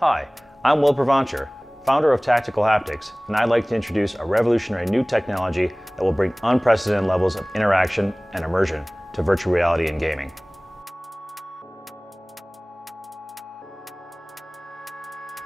Hi, I'm Will Provancher, founder of Tactical Haptics, and I'd like to introduce a revolutionary new technology that will bring unprecedented levels of interaction and immersion to virtual reality and gaming.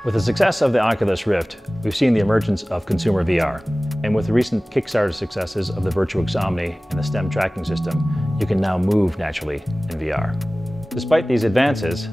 With the success of the Oculus Rift, we've seen the emergence of consumer VR. And with the recent Kickstarter successes of the Virtuix Omni and the STEM tracking system, you can now move naturally in VR. Despite these advances,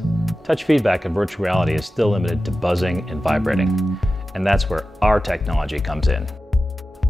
touch feedback in virtual reality is still limited to buzzing and vibrating. And that's where our technology comes in.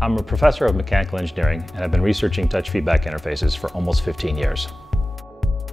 I'm a professor of mechanical engineering and have been researching touch feedback interfaces for almost 15 years.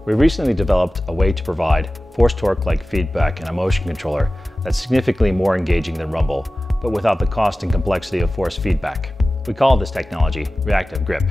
We recently developed a way to provide force torque-like feedback in a motion controller that's significantly more engaging than Rumble, but without the cost and complexity of force feedback. We call this technology reactive grip.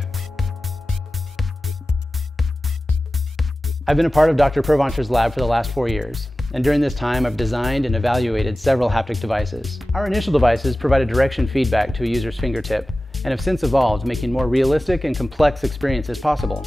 I've been a part of Dr. Provancher's lab for the last four years, and during this time I've designed and evaluated several haptic devices. Our initial devices provided direction feedback to a user's fingertip, and have since evolved, making more realistic and complex experiences possible.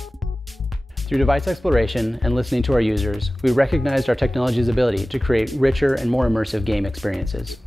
Through device exploration and listening to our users, we recognized our technology's ability to create richer and more immersive game experiences.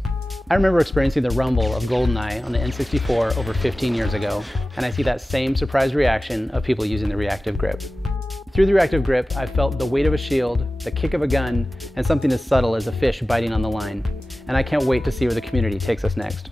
I remember experiencing the rumble of GoldenEye on the N64 over 15 years ago, and I see that same surprised reaction of people using the reactive grip. Through the reactive grip, I felt the weight of a shield, the kick of a gun, and something as subtle as a fish biting on the line. And I can't wait to see where the community takes us next.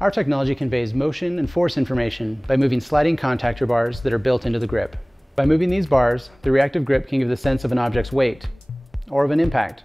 Our technology conveys motion and force information by moving sliding contactor bars that are built into the grip. By moving these bars, the reactive grip can give the sense of an object's weight or of an impact.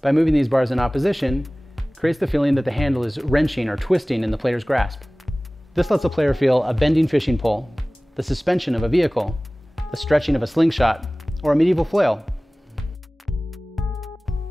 By moving these bars in opposition, creates the feeling that the handle is wrenching or twisting in the player's grasp. This lets the player feel a bending fishing pole, the suspension of a vehicle, the stretching of a slingshot, or a medieval flail.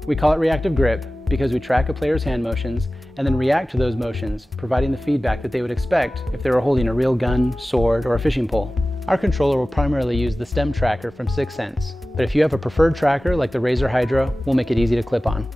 We call it reactive grip because we track a player's hand motions and then react to those motions, providing the feedback that they would expect if they were holding a real gun, sword, or a fishing pole. Our controller will primarily use the STEM tracker from Sixense, but if you have a preferred tracker like the Razer Hydra, we'll make it easy to clip on.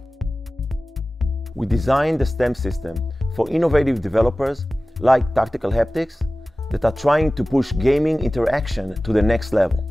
We designed the STEM system for innovative developers like Tactical Haptics that are trying to push gaming interaction to the next level.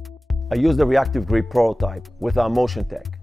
I used the Reactive Grip prototype with our Motion Tech,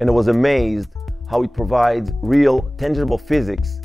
and I was amazed how it provides real, tangible physics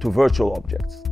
to virtual objects.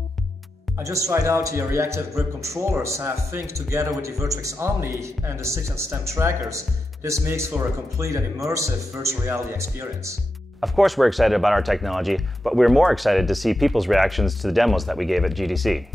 I just tried out the reactive grip controllers and I think together with the Virtuix Omni and the Sixense STEM trackers, this makes for a complete and immersive virtual reality experience. Of course we're excited about our technology, but we're more excited to see people's reactions to the demos that we gave at GDC.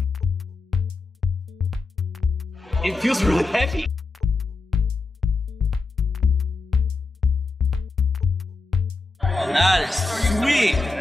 It feels really heavy. That is sweet.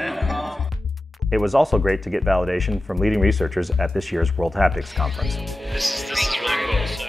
It was also great to get validation from leading researchers at this year's World Haptics Conference. This is, this is really cool. So.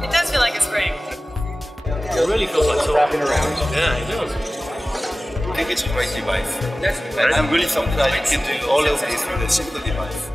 It does feel like a spring. It really feels like so wrapping around. Yeah, it does. I think it's a great device. And I'm really surprised you can do all of this with a single device.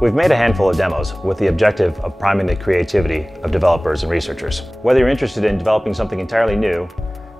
We've made a handful of demos with the objective of priming the creativity of developers and researchers. Whether you're interested in developing something entirely new,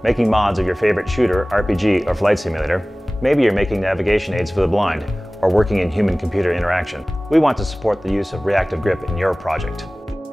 making mods of your favorite shooter, RPG, or flight simulator, maybe you're making navigation aids for the blind, or working in human-computer interaction. We want to support the use of reactive grip in your project.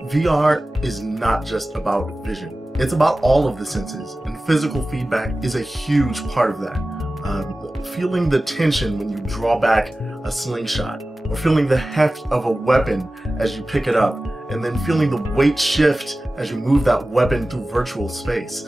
VR is not just about vision. It's about all of the senses, and physical feedback is a huge part of that. Um, feeling the tension when you draw back a slingshot, or feeling the heft of a weapon as you pick it up, and then feeling the weight shift as you move that weapon through virtual space.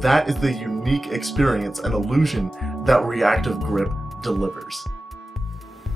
That is the unique experience and illusion that Reactive Grip delivers.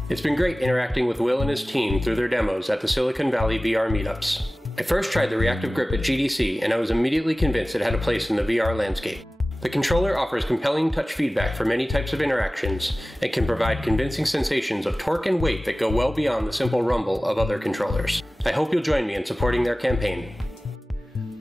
It's been great interacting with Will and his team through their demos at the Silicon Valley VR meetups. I first tried the Reactive Grip at GDC and I was immediately convinced it had a place in the VR landscape. The controller offers compelling touch feedback for many types of interactions and can provide convincing sensations of torque and weight that go well beyond the simple rumble of other controllers. I hope you'll join me in supporting their campaign.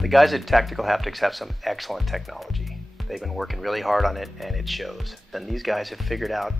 The guys at Tactical Haptics have some excellent technology. They've been working really hard on it and it shows. And these guys have figured out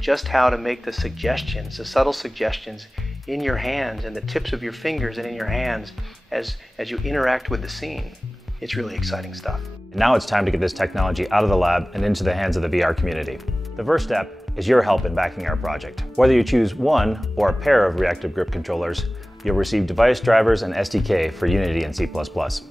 just how to make the suggestions, the subtle suggestions in your hands and the tips of your fingers and in your hands as, as you interact with the scene. It's really exciting stuff. Now it's time to get this technology out of the lab and into the hands of the VR community. The first step is your help in backing our project. Whether you choose one or a pair of Reactive Grip controllers, you'll receive device drivers and SDK for Unity and C++.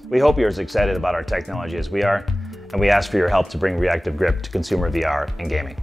We hope you're as excited about our technology as we are, and we ask for your help to bring Reactive Grip to consumer VR and gaming.